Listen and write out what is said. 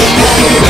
Música